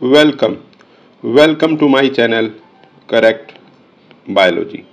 welcome. Welcome to my channel correct biology.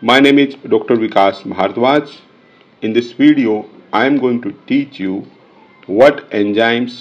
My name is dr vikash bhardwaj in this video i am going to teach you what enzymes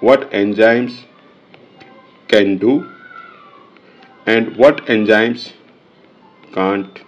what enzymes can do and what enzymes can't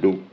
do.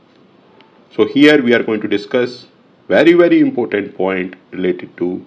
So here we are going to discuss very very important point related to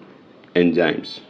enzymes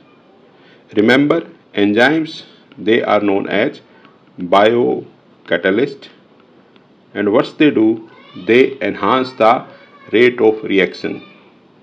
Remember, enzymes, they are known as biocatalyst and what they do, they enhance the rate of reaction.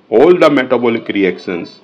All the metabolic reactions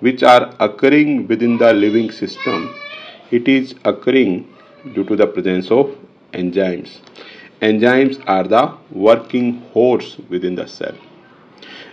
which are occurring within the living system, it is occurring due to the presence of enzymes. Enzymes are the working horse within the cell.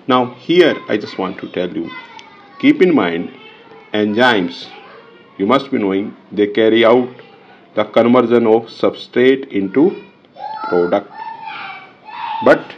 Now here I just want to tell you, keep in mind enzymes you must be knowing they carry out the conversion of substrate into product. But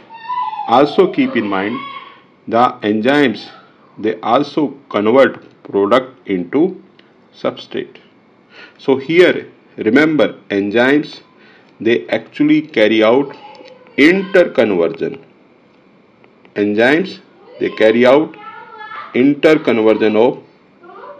also keep in mind the enzymes they also convert product into substrate. So here remember enzymes they actually carry out interconversion. Enzymes they carry out interconversion of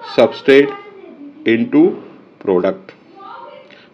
substrate into product.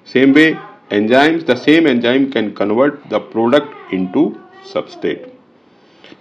Same way enzymes the same enzyme can convert the product into substrate.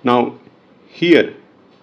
Now here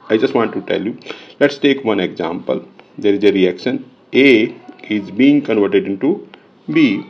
i just want to tell you let's take one example. There is a reaction. A is being converted into b.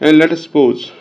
And let us suppose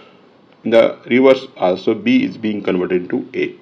in the reverse also b is being converted into a.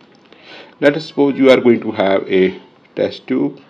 Let us suppose you are going to have a test tube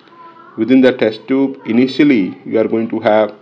within the test tube initially you are going to have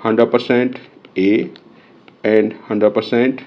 100% A and 100%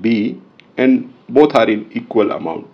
B and both are in equal amount.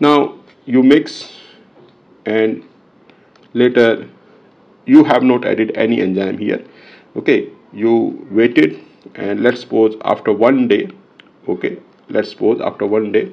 Now you mix and later you have not added any enzyme here. Okay you waited and let's suppose after one day okay let's suppose after one day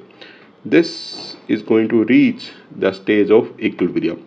this is going to reach the stage of equilibrium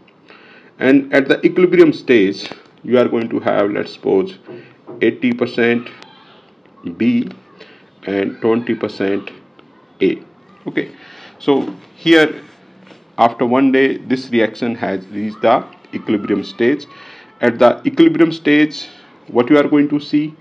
and at the equilibrium stage you are going to have let's suppose 80% B and 20% A. Okay. So here after one day this reaction has reached the equilibrium stage. At the equilibrium stage what you are going to see?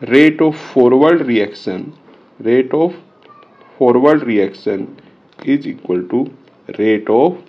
Rate of forward reaction rate of forward reaction is equal to rate of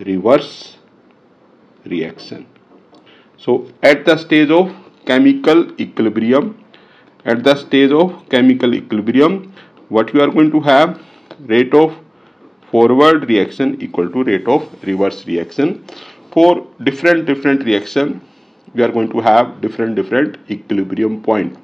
reverse reaction. So at the stage of chemical equilibrium, at the stage of chemical equilibrium, what you are going to have rate of forward reaction equal to rate of reverse reaction. For different different reaction, we are going to have different different equilibrium point.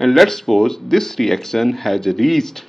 And let's suppose this reaction has reached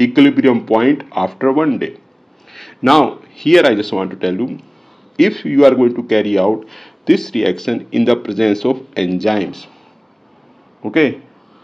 equilibrium point after one day. Now here I just want to tell you if you are going to carry out this reaction in the presence of enzymes okay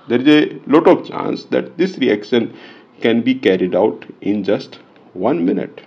there is a lot of chance that this reaction can be carried out in just one minute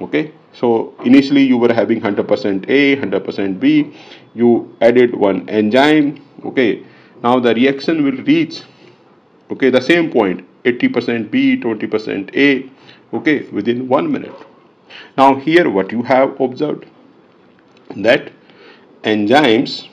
okay? So initially you were having 100% a 100% b you added one enzyme okay? Now the reaction will reach okay the same point 80% b 20% a okay within one minute now here what you have observed that enzymes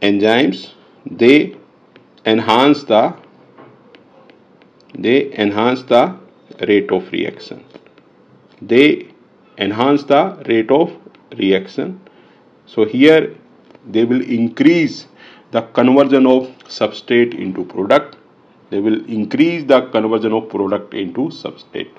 enzymes they enhance the they enhance the rate of reaction. They enhance the rate of reaction. So here they will increase the conversion of substrate into product. They will increase the conversion of product into substrate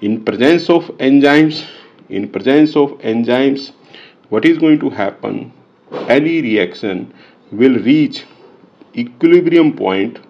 in presence of enzymes in presence of enzymes what is going to happen? Any reaction will reach equilibrium point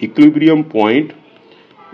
equilibrium point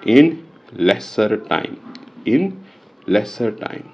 in lesser time in lesser time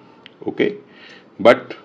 okay? But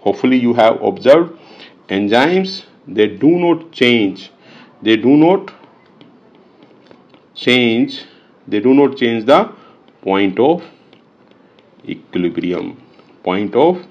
hopefully you have observed enzymes they do not change. They do not change they do not change the point of equilibrium. Point of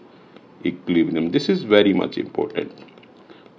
equilibrium. This is very much important.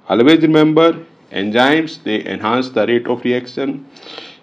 Always remember enzymes they enhance the rate of reaction.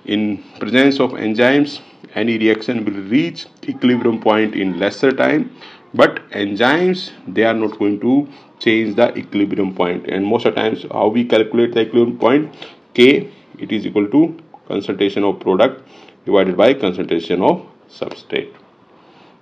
In presence of enzymes any reaction will reach equilibrium point in lesser time. But enzymes they are not going to change the equilibrium point. And most of times how we calculate the equilibrium point? K it is equal to concentration of product divided by concentration of substrate.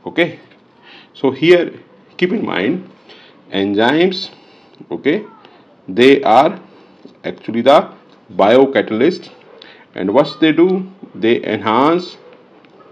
Okay? So here keep in mind enzymes okay they are actually the biocatalyst. And what they do they enhance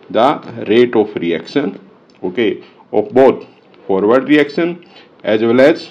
the rate of reaction okay of both forward reaction as well as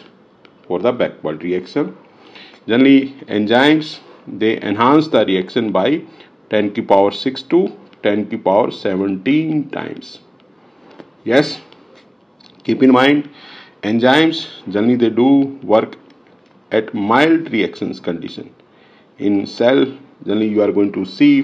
for the backward reaction. Generally enzymes they enhance the reaction by 10 to power 6 to 10 to power 17 times. Yes keep in mind enzymes generally they do work at mild reactions condition. In cell generally you are going to see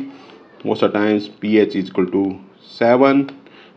most of times pH is equal to 7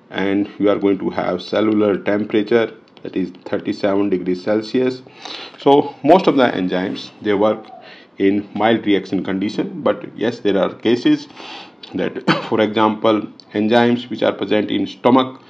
and you are going to have cellular temperature that is 37 degrees Celsius. So most of the enzymes they work in mild reaction condition but yes there are cases that for example enzymes which are present in stomach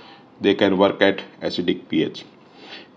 they can work at acidic pH.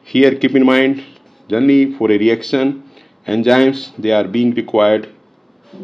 Here keep in mind generally for a reaction enzymes they are being required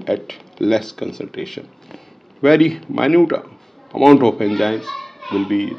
at less concentration. Very minute amount of enzymes will be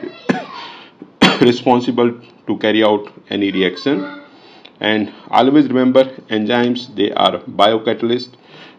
responsible to carry out any reaction and always remember enzymes they are biocatalyst.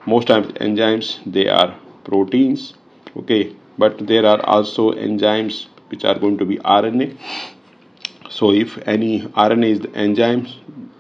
Most times enzymes they are proteins. Okay but there are also enzymes which are going to be RNA so if any RNA is the enzyme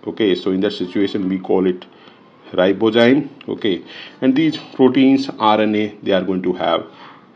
okay so in that situation we call it ribozyme okay and these proteins RNA they are going to have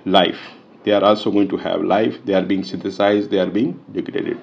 life. They are also going to have life. They are being synthesized. They are being degraded.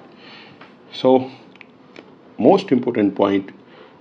So most important point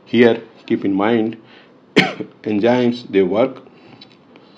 here keep in mind enzymes they work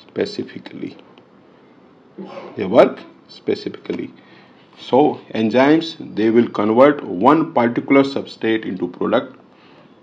specifically. They work specifically. So enzymes they will convert one particular substrate into product.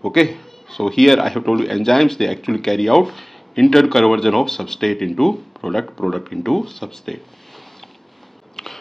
Okay? So here i have told you enzymes they actually carry out interconversion of substrate into product product into substrate.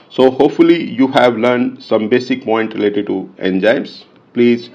So hopefully you have learned some basic point related to enzymes please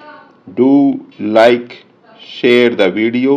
do like share the video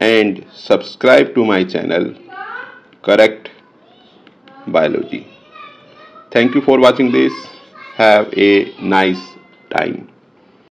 and subscribe to my channel correct biology. Thank you for watching this. Have a nice time